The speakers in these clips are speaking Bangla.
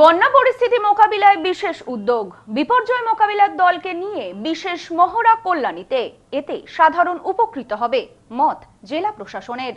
বন্যা পরিস্থিতি মোকাবিলায় বিশেষ উদ্যোগ। বিপর্যয় মোকাবিলার দলকে নিয়ে বিশেষ মহড়া কল্যাণীতে এতে সাধারণ উপকৃত হবে মত জেলা প্রশাসনের।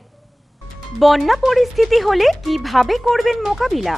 বন্যা পরিস্থিতি হলে কীভাবে করবেন মোকাবিলা?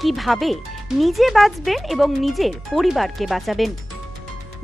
কীভাবে নিজে বাঁচবেন এবং নিজের পরিবারকে বাঁচাবেন?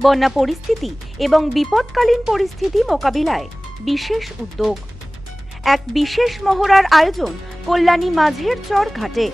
বন্যা পরিস্থিতি এবং বিপদকালীন পরিস্থিতি মোকাবিলায় বিশেষ উদ্যোগ। এক বিশেষ মহড়ার আয়োজন কল্যাণী মাঝের চর ঘাটে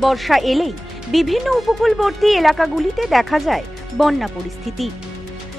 বর্ষা এলেই বিভিন্ন উপকূলবর্তী এলাকাগুলিতে দেখা যায় বন্যা পরিস্থিতি।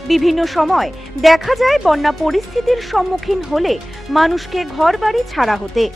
বিভিন্ন সময় দেখা যায় বন্যা পরিস্থিতির সম্মুখীন হলে মানুষকে ঘরবাড়ি ছাড়া হতে।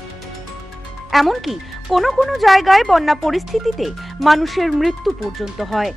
এমনকি কোনো কোনো জায়গায় বন্যা পরিস্থিতিতে মানুষের মৃত্যু পর্যন্ত হয়।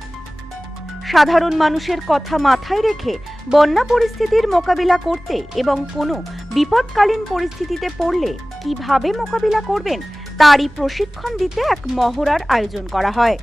সাধারণ মানুষের কথা মাথায় রেখে বন্যা পরিস্থিতির মোকাবিলা করতে এবং কোনো বিপদকালীন পরিস্থিতিতে পড়লে কীভাবে মোকাবিলা করবেন তারই প্রশিক্ষণ দিতে এক মহড়ার আয়োজন করা হয়।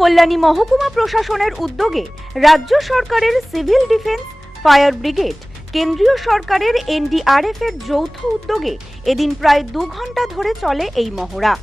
কল্যাণী মহকুমা প্রশাসনের উদ্যোগে রাজ্য সরকারের সিভিল ডিফেন্স, ফায়ার ব্রিগেড, কেন্দ্রীয় সরকারের এনডিআরএফ এর যৌথ উদ্যোগে এদিন প্রায় দু ঘণ্টা ধরে চলে এই মহড়া।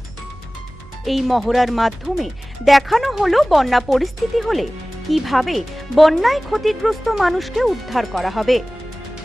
এই মহড়ার মাধ্যমে দেখানো হলো বন্যা পরিস্থিতি হলে কীভাবে বন্যায় ক্ষতিগ্রস্ত মানুষকে উদ্ধার করা হবে।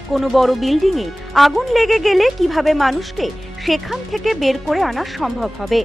কোনো বড় বিল্ডিংয়ে আগুন লেগে গেলে কীভাবে মানুষকে সেখান থেকে বের করে আনা সম্ভব হবে।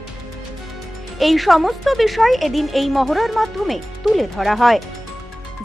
এই সমস্ত বিষয় এদিন এই মহড়ার মাধ্যমে তুলে ধরা হয়।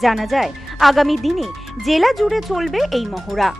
জানা যায়, আগামী দিনে জেলা জুড়ে চলবে এই মহড়া।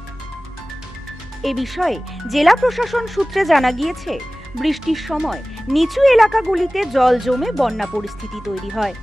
এ বিষয়ে জেলা প্রশাসন সূত্রে জানা গিয়েছে, বৃষ্টির সময় নিচু এলাকাগুলিতে জল জমে বন্যা পরিস্থিতি তৈরি হয়।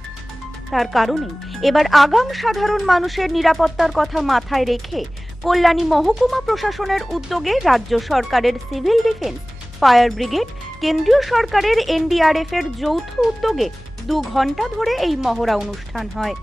তার কারণেই এবার আগাম সাধারণ মানুষের নিরাপত্তার কথা মাথায় রেখে কল্যাণী মহকুমা প্রশাসনের উদ্যোগে রাজ্য সরকারের সিভিল ডিফেন্স, ফায়ার ব্রিগেড, কেন্দ্রীয় সরকারের এনডিআরএফ এর যৌথ উদ্যোগে দু ঘণ্টা ধরে এই মহড়া অনুষ্ঠান হয়।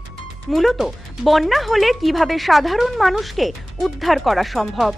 মূলত বন্যা হলে কীভাবে সাধারণ মানুষকে উদ্ধার করা সম্ভব?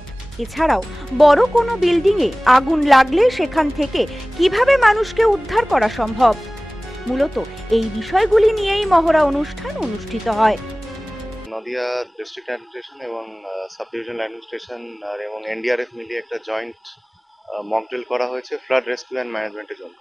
এছাড়াও বড় কোনো বিল্ডিংয়ে আগুন লাগলে সেখান থেকে কীভাবে মানুষকে উদ্ধার করা সম্ভব? মূলত এই বিষয়গুলি নিয়েই মহড়া অনুষ্ঠান অনুষ্ঠিত হয়। নদিয়া ডিস্ট্রিক্ট অ্যাডমিনিস্ট্রেশন এবং সাব ডিভিশনাল অ্যাডমিনিস্ট্রেশন আর এবং এনডিআরএফ মিলিয়ে একটা জয়েন্ট মক ড্রিল করা হয়েছে ফ্লাড রেস্কিউ অ্যান্ড ম্যানেজমেন্টের জন্য।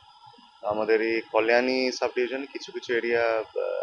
আমাদের এই কল্যাণী সাব ডিভিশনে কিছু কিছু এরিয়া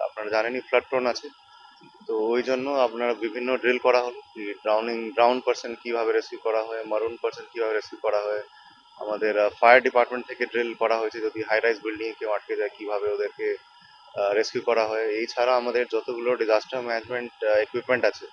আপনারা জানেনই ফ্লাড প্রোন আছে। তো ওই জন্য আপনার বিভিন্ন ড্রিল করা হলো ড্রাউনিং ড্রাউন পার্সন কীভাবে রেস্কিউ করা হয় মারুন পার্সন কীভাবে রেস্কিউ করা হয়। আমাদের ফায়ার ডিপার্টমেন্ট থেকে ড্রিল করা হয়েছে যদি হাই রাইজ বিল্ডিং কেউ আটকে যায়, কীভাবে ওদেরকে রেস্কিউ করা হয়। এছাড়া আমাদের যতগুলো ডিজাস্টার ম্যানেজমেন্ট ইকুইপমেন্ট আছে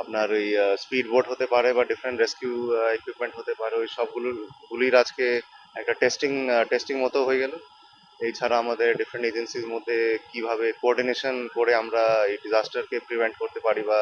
আপনার ওই স্পিড বোট হতে পারে বা ডিফারেন্ট রেস্কিউ ইকুইপমেন্ট হতে পারে ওই সবগুলো গুলির আজকে একটা টেস্টিং টেস্টিং মতো হয়ে গেল। এছাড়া আমাদের ডিফারেন্ট এজেন্সির মধ্যে কীভাবে কোঅর্ডিনেশন করে আমরা এই ডিজাস্টারকে প্রিভেন্ট করতে পারি বা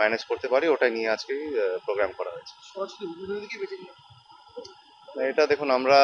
ম্যানেজ করতে পারি ওটাই নিয়ে আজকে প্রোগ্রাম করা হয়েছে। এটা দেখুন আমরা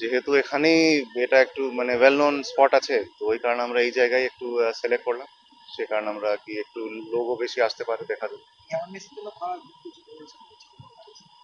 যেহেতু এখানেই এটা একটু মানে ওয়েল নোন স্পট আছে, তো ওই কারণে আমরা এই জায়গায় একটু সিলেক্ট করলাম। সে কারণে আমরা কি একটু লোকও বেশি আসতে পারে দেখা যাবে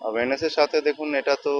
অ্যাওয়ারনেসের সাথে দেখুন, এটা তো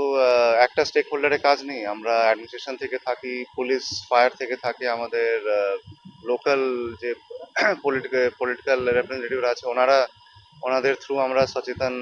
একটা স্টেক হোল্ডারের কাজ নেই। আমরা অ্যাডমিনিস্ট্রেশন থেকে থাকি পুলিশ ফায়ার থেকে থাকে, আমাদের লোকাল যে পলিটিক্যাল পলিটিক্যাল রিপ্রেজেন্টেটিভ আছে, ওনারা, ওনাদের থ্রু আমরা সচেতন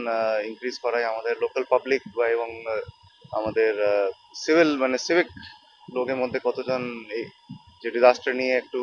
ইনক্রিজ করাই আমাদের লোকাল পাবলিক বা এবং আমাদের সিভিল মানে সিভিক লোকের মধ্যে কতজন এই যে ডিজাস্টার নিয়ে একটু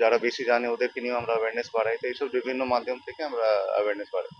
যারা বেশি জানে ওদেরকে নিয়েও আমরা অ্যাওয়ারনেস বাড়াই। তো এইসব বিভিন্ন মাধ্যম থেকে আমরা অ্যাওয়ারনেস বাড়াই।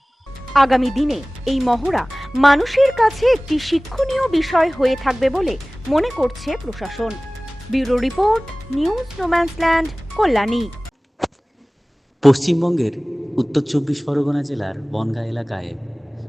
আগামী দিনে এই মহড়া মানুষের কাছে একটি শিক্ষণীয় বিষয় হয়ে থাকবে বলে মনে করছে প্রশাসন। Bureau report news no man's land Kalyani. পশ্চিমবঙ্গের উত্তর চব্বিশ পরগনা জেলার বনগাঁ এলাকায়